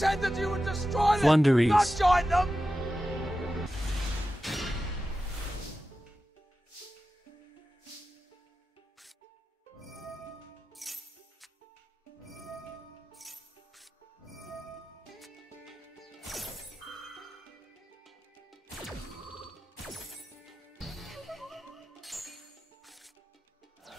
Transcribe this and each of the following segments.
said that you would destroy them, Floowandereeze. not join them!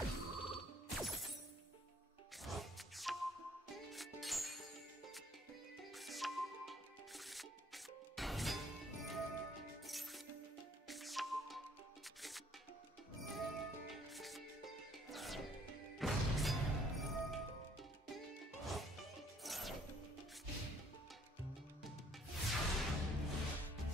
you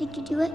Did you do it?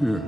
Yes.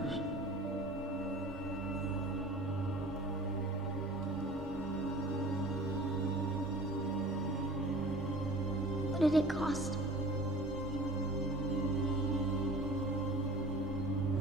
What did it cost?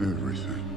Everything.